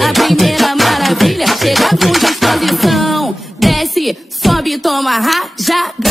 A primeira maravilha chega com disposição. Desce, sobe, toma rajada.